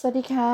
สวัสดีค่ะ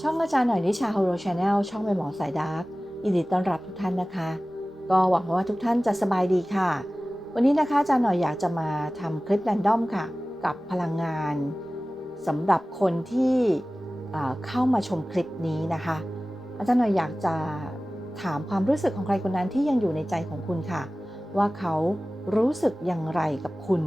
ช่องอาจารย์หน่อยนิชาฮโรชาแนลช่องแม่หมอสายดาร์กยินดีต้อนรับทุกท่านนะคะ ก็หวังว่าทุกท่านจะสบายดีค่ะ วันนี้นะคะอาจารย์หน่อยอยากจะมาทำคลิปแรนดอมค่ะ กับพลังงานสำหรับคนที่เอ่อเข้ามาชมคลิปนี้นะคะ อาจารย์หน่อยอยากจะถามความรู้สึกของใครคนนั้นที่ยังอยู่ในใจของคุณค่ะ ว่าเขารู้สึกอย่างไรกับคุณ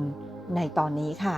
ในตอนนี้ค่ะ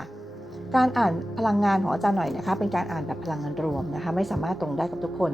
การอ่านพลังงานของอาจารย์หน่อยนะคะเป็นการอ่านแบบพลังงานรวมนะคะ ไม่สามารถตรงได้กับทุกคน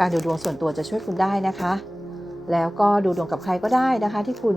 การดูดวงส่วนตัวจะช่วยคุณได้นะคะ แล้วก็ดูดวงกับใครก็ได้นะคะ ที่คุณ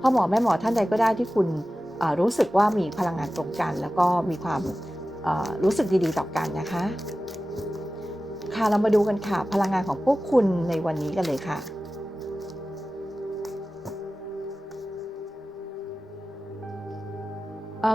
พ่อหมอแม่หมอท่านใดก็ได้ที่คุณรู้สึกว่ามีพลังงานตรงกัน แล้วก็มีความรู้สึกดีๆต่อกันนะคะค่ะเรามาดูกันค่ะพลังงานของพวกคุณในวันนี้กันเลยค่ะ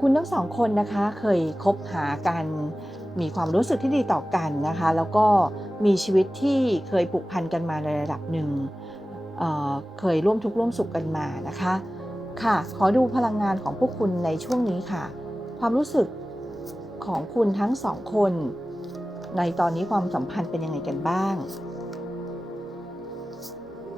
คุณทั้งสองคนนะคะเคยคบหากันมีความรู้สึกที่ดีต่อกันนะคะ แล้วก็มีชีวิตที่เคยผูกพันกันมาในระดับหนึ่งเเคยร่วมทุกข์ร่วมสุขกันมานะคะค่ะขอดูพลังงานของพวกคุณในช่วงนี้ค่ะ ความรู้สึกของคุณทั้งสองคน ในตอนนี้ความสัมพันธ์เป็นยังไงกันบ้าง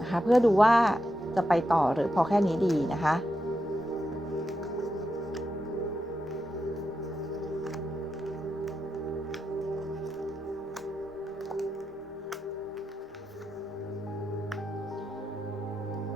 นะคะเพื่อดูว่าจะไปต่อหรือพอแค่นี้ดีนะคะ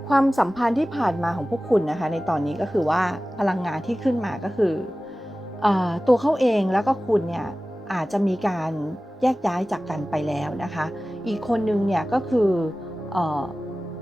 ความสัมพันธ์ที่ผ่านมาของพวกคุณนะคะในตอนนี้ก็คือว่าพลังงานที่ขึ้นมาก็คืออตัวเขาเองแล้วก็คุณเนี่ยอาจจะมีการแยกย้ายจากกันไปแล้วนะคะ อีกคนนึงเนี่ยก็คือออ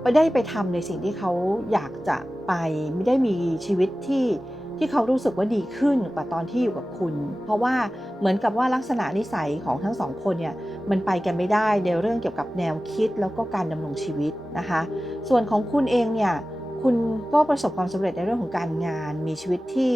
ไปได้ไปทำในสิ่งที่เขาอยากจะไปไม่ได้มีชีวิตที่ ที่เขารู้สึกว่าดีขึ้นกว่าตอนที่อยู่กับคุณ เพราะว่าเหมือนกับว่าลักษณะนิสัยของทั้งสองคนเนี่ยมันไปกันไม่ได้ในเรื่องเกี่ยวกับแนวคิดแล้วก็การดำรงชีวิตนะคะ ส่วนของคุณเองเนี่ยคุณก็ประสบความสำเร็จในเรื่องของการงาน มีชีวิตที่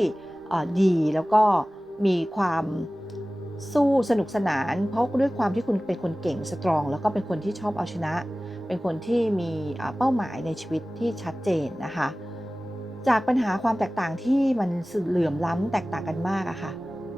ดีแล้วก็มีความสู้สนุกสนาน เพราะด้วยความที่คุณเป็นคนเก่งสตรอง แล้วก็เป็นคนที่ชอบเอาชนะ เป็นคนที่มีเป้าหมายในชีวิตที่ชัดเจนนะคะ จากปัญหาความแตกต่างที่มันเหลื่อมล้ำแตกต่างกันมากอะค่ะ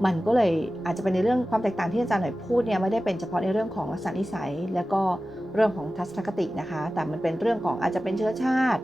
มันก็เลยอาจจะเป็นในเรื่องความแตกต่างที่อาจารย์หน่อยพูดเนี่ยไม่ได้เป็นเฉพาะในเรื่องของลักษณะนิสัย แล้วก็เรื่องของทัศนคตินะคะ แต่มันเป็นเรื่องของอาจจะเป็นเชื้อชาติ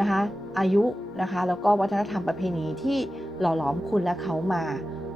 นะคะ อายุนะคะ แล้วก็วัฒนธรรมประเพณีที่หล่อหลอมคุณและเขามา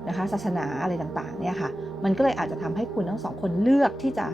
นะคะ ศาสนาอะไรต่างๆเนี่ยค่ะ มันก็เลยอาจจะทำให้คุณทั้งสองคนเลือกที่จะ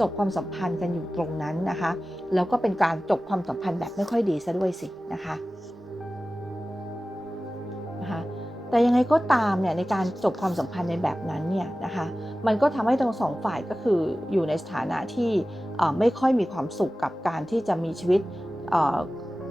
จบความสัมพันธ์กันอยู่ตรงนั้นนะคะ แล้วก็เป็นการจบความสัมพันธ์แบบไม่ค่อยดีซะด้วยสินะคะ แต่ยังไงก็ตามเนี่ยในการจบความสัมพันธ์ในแบบนั้นเนี่ยนะคะมันก็ทำให้ทั้งสองฝ่ายก็คืออยู่ในสถานะที่ไม่ค่อยมีความสุขกับการที่จะมีชีวิต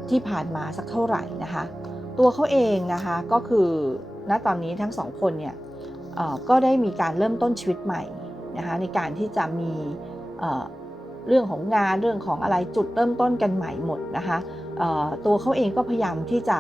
ที่ผ่านมาสักเท่าไหร่นะคะตัวเขาเองนะคะก็คือณตอนนี้ทั้งสองคนเนี่ยก็ได้มีการเริ่มต้นชีวิตใหม่นะคะในการที่จะมีเรื่องของงานเรื่องของอะไรจุดเริ่มต้นกันใหม่หมดนะคะตัวเขาเองก็พยายามที่จะ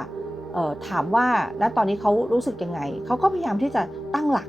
ถามว่าณตอนนี้เขารู้สึกยังไง เขาก็พยายามที่จะตั้งหลัก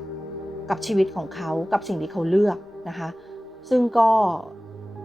กับชีวิตของเขากับสิ่งที่เขาเลือกนะคะ ซึ่งก็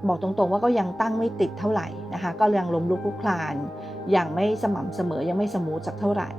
บอกตรงๆว่าก็ยังตั้งไม่ติดเท่าไหร่นะคะ ก็ยังล้มลุกคลุกคลาน ยังไม่สม่ำเสมอ ยังไม่สมูทสักเท่าไหร่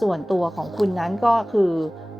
ส่วนตัวของคุณนั้นก็คือ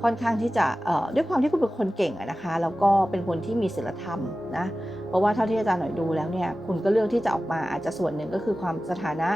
ค่อนข้างที่จะด้วยความที่คุณเป็นคนเก่งนะคะ แล้วก็เป็นคนที่มีศีลธรรมนะ เพราะว่าเท่าที่อาจารย์หน่อยดูแล้วเนี่ย คุณก็เลือกที่จะออกมาอาจจะส่วนหนึ่งก็คือความสถานะ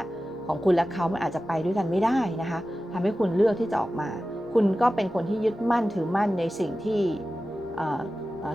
ของคุณและเขามันอาจจะไปด้วยกันไม่ได้นะคะทำให้คุณเลือกที่จะออกมา คุณก็เป็นคนที่ยึดมั่นถือมั่นในสิ่งที่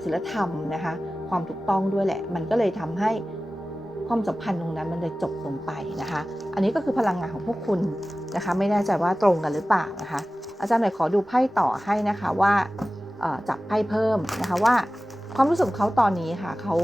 ศีลธรรมนะคะความถูกต้องด้วยแหละ มันก็เลยทำให้ความสัมพันธ์ตรงนั้นมันเลยจบลงไปนะคะ อันนี้ก็คือพลังงานของพวกคุณนะคะ ไม่แน่ใจว่าตรงกันหรือเปล่านะคะ อาจารย์หน่อยขอดูไพ่ต่อให้นะคะว่าจับไพ่เพิ่มนะคะว่าความรู้สึกเขาตอนนี้ค่ะเขา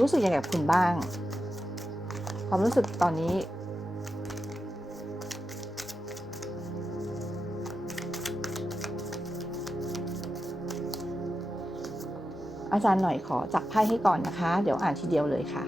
รู้สึกยังไงกับคุณบ้าง ความรู้สึกตอนนี้ อาจารย์หน่อยขอจับไพ่ให้ก่อนนะคะ เดี๋ยวอ่านทีเดียวเลยค่ะ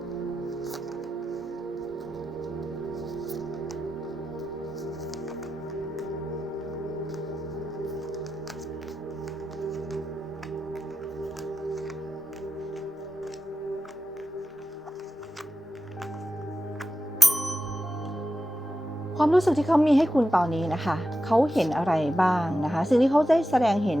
ความรู้สึกที่เขามีให้คุณตอนนี้นะคะ เขาเห็นอะไรบ้างนะคะ สิ่งที่เขาได้แสดงเห็น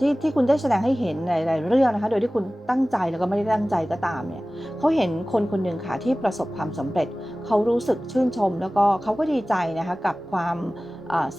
ที่ที่คุณได้แสดงให้เห็นในหลายเรื่องนะคะ โดยที่คุณตั้งใจแล้วก็ไม่ได้ตั้งใจก็ตามเนี่ยเขาเห็นคนคนหนึ่งค่ะที่ประสบความสำเร็จเขารู้สึกชื่นชม แล้วก็เขาก็ดีใจนะคะกับความ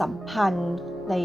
สัมพันธ์ใน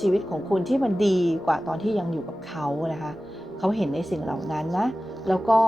ชีวิตของคุณที่มันดีกว่าตอนที่ยังอยู่กับเขานะคะเขาเห็นในสิ่งเหล่านั้นนะแล้วก็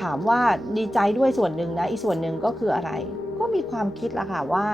ถามว่าดีใจด้วยส่วนหนึ่งนะอีกส่วนหนึ่งก็คืออะไร ก็มีความคิดละค่ะว่า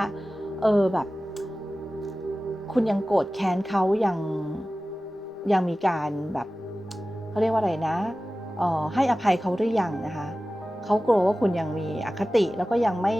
เออแบบ คุณยังโกรธแค้นเขายัง ยังมีการแบบเขาเรียกว่าอะไรนะอ่อให้อภัยเขาหรือยังนะคะเขากลัวว่าคุณยังมีอคติแล้วก็ยังไม่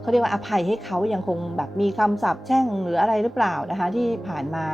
เขาเรียกว่าอภัยให้เขายังคงแบบมีคำสาปแช่งหรืออะไรหรือเปล่านะคะ ที่ผ่านมา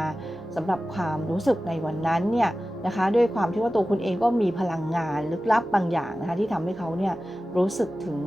สำหรับความรู้สึกในวันนั้นเนี่ยนะคะด้วยความที่ว่าตัวคุณเองก็มีพลังงานลึกลับบางอย่างนะคะที่ทำให้เขาเนี่ยรู้สึกถึง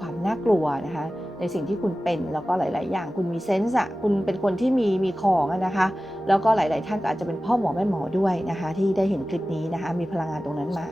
ความน่ากลัวนะคะในสิ่งที่คุณเป็นแล้วก็หลาย ๆ อย่างคุณมีเซนส์อะคุณเป็นคนที่มีมีของนะคะแล้วก็หลาย ๆ ท่านก็อาจจะเป็นพ่อหมอแม่หมอด้วยนะคะที่ได้เห็นคลิปนี้นะคะมีพลังงานตรงนั้นมา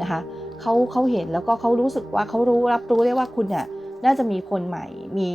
นะคะเขาเขาเห็นแล้วก็เขารู้สึกว่าเขารู้รับรู้ได้ว่าคุณเนี่ยน่าจะมีคนใหม่มี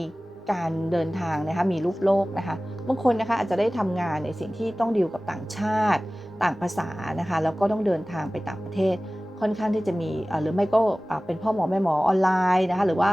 การเดินทางนะคะมีลูกโลกนะคะ บางคนนะคะอาจจะได้ทำงานในสิ่งที่ต้องดีลกับต่างชาติ ต่างภาษานะคะแล้วก็ต้องเดินทางไปต่างประเทศ ค่อนข้างที่จะมีหรือไม่ก็เป็นพ่อหมอแม่หมอออนไลน์นะคะหรือว่า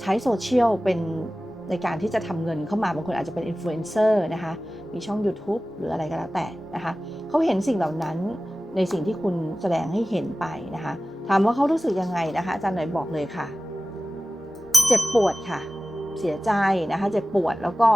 ใช้โซเชียลเป็นในการที่จะทำเงินเข้ามาบางคนอาจจะเป็นอินฟลูเอนเซอร์นะคะมีช่อง YouTube หรืออะไรก็แล้วแต่นะคะเขาเห็นสิ่งเหล่านั้นในสิ่งที่คุณแสดงให้เห็นไปนะคะถามว่าเขารู้สึกยังไงนะคะอาจารย์หน่อยบอกเลยค่ะ เจ็บปวดค่ะ เสียใจนะคะ เจ็บปวดแล้วก็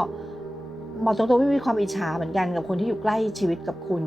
บอกตรงๆไม่มีความอิจฉาเหมือนกันกับคนที่อยู่ใกล้ชีวิตกับคุณ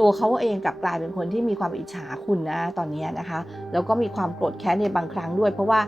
ตัวเขาเองกลับกลายเป็นคนที่มีความอิจฉาคุณนะตอนนี้นะคะแล้วก็มีความโกรธแค้นในบางครั้งด้วย เพราะว่า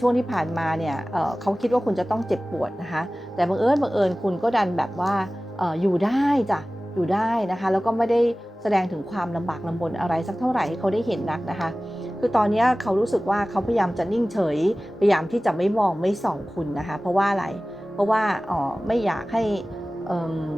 ช่วงที่ผ่านมาเนี่ยเเขาคิดว่าคุณจะต้องเจ็บปวดนะคะ แต่บังเอิญบังเอิญคุณก็ดันแบบว่าอออยู่ได้จ้ะอยู่ได้นะคะแล้วก็ไม่ได้แสดงถึงความลำบากลำบนอะไรสักเท่าไหร่ให้เขาได้เห็นนักนะคะ คือตอนนี้เขารู้สึกว่าเขาพยายามจะนิ่งเฉย พยายามที่จะไม่มองไม่ส่องคุณนะคะ เพราะว่าอะไร เพราะว่าอ๋อไม่อยากให้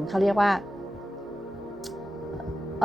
เขาเรียกว่าเ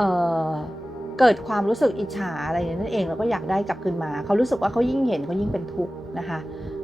เกิดความรู้สึกอิจฉาอะไรนั่นเองแล้วก็อยากได้กลับคืนมา เขารู้สึกว่าเขายิ่งเห็นเขายิ่งเป็นทุกข์นะคะ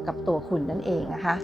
กับตัวคุณนั่นเองนะคะ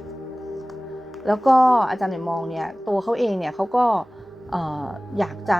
แล้วก็อาจารย์เนี่ยมองเนี่ยตัวเขาเองเนี่ยเขาก็เอ่อยากจะ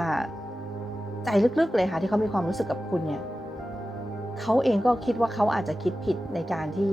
ใจลึกๆเลยค่ะที่เขามีความรู้สึกกับคุณเนี่ยเขาเองก็คิดว่าเขาอาจจะคิดผิดในการที่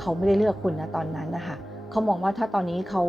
เขาไม่ได้เลือกคุณนะตอนนั้นนะคะเขามองว่าถ้าตอนนี้เขา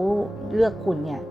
เลือกคุณเนี่ย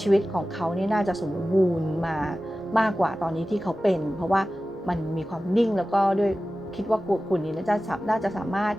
ชีวิตของเขาเนี่ยน่าจะสมบูรณ์มามากกว่าตอนนี้ที่เขาเป็น เพราะว่ามันมีความนิ่งแล้วก็ด้วยคิดว่าคุณนี่น่าจะสาน่าจะสามารถ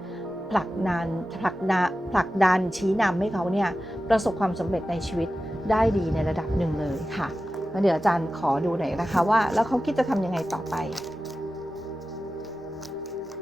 ผลักดันผลักดันผลักดันชี้นำให้เขาเนี่ยประสบความสำเร็จในชีวิตได้ดีในระดับหนึ่งเลยค่ะเดี๋ยวอาจารย์ขอดูหน่อยนะคะว่า แล้วเขาคิดจะทำยังไงต่อไป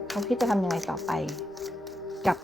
เขาคิดจะทำยังไงต่อไป กับ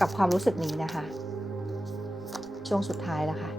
กับความรู้สึกนี้นะคะ ช่วงสุดท้ายแล้วค่ะ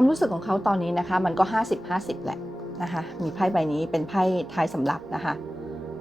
ความรู้สึกของเขาตอนนี้นะคะ มันก็ 50-50 แหละนะคะ มีไพ่ใบนี้เป็นไพ่ทายสำรับนะคะ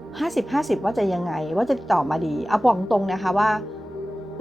50-50 ว่าจะยังไงว่าจะติดต่อมาดีเอาบอกตรงนะคะว่า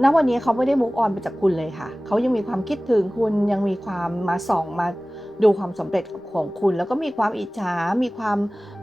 ณวันนี้เขาไม่ได้มุกออนไปจากคุณเลยค่ะ เขายังมีความคิดถึงคุณยังมีความมาส่องมาดูความสำเร็จของคุณ แล้วก็มีความอิจฉา มีความ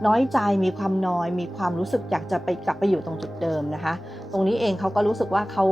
น้อยใจ มีความนอย มีความรู้สึกอยากจะไปกลับไปอยู่ตรงจุดเดิมนะคะ ตรงนี้เองเขาก็รู้สึกว่าเขา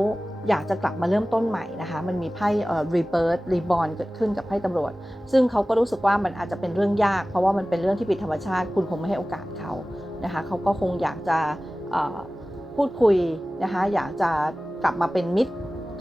อยากจะกลับมาเริ่มต้นใหม่นะคะ มันมีไพ่เอ่อ rebirth reborn เกิดขึ้นกับไพ่ตำรวจ ซึ่งเขาก็รู้สึกว่ามันอาจจะเป็นเรื่องยาก เพราะว่ามันเป็นเรื่องที่ผิดธรรมชาติ คุณคงไม่ให้โอกาสเขานะคะเขาก็คงอยากจะพูดคุยนะคะ อยากจะ กลับมาเป็นมิตร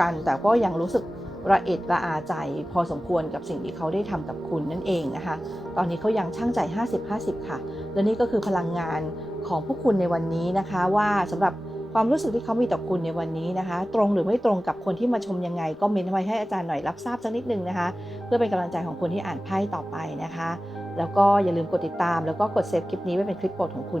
กัน แต่ก็ยังรู้สึกระเอ็ดระอาใจ พอสมควรกับสิ่งที่เขาได้ทำกับคุณนั่นเองนะคะ ตอนนี้เขายังช่างใจ 50-50 ค่ะ และนี่ก็คือพลังงานของพวกคุณในวันนี้นะคะว่าสำหรับความรู้สึกที่เขามีต่อคุณในวันนี้นะคะ ตรงหรือไม่ตรงกับคนที่มาชมยังไง ก็เมนไว้ให้อาจารย์หน่อยรับทราบสักนิดนึงนะคะ เพื่อเป็นกำลังใจของคนที่อ่านไพ่ต่อไปนะคะ แล้วก็อย่าลืมกดติดตาม แล้วก็กดเซฟคลิปนี้ไว้เป็นคลิปโปรดของคุณ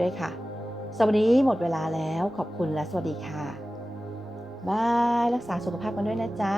ด้วยค่ะสวัสดีหมดเวลาแล้วขอบคุณและสวัสดีค่ะ บาย รักษาสุขภาพกันด้วยนะจ๊ะ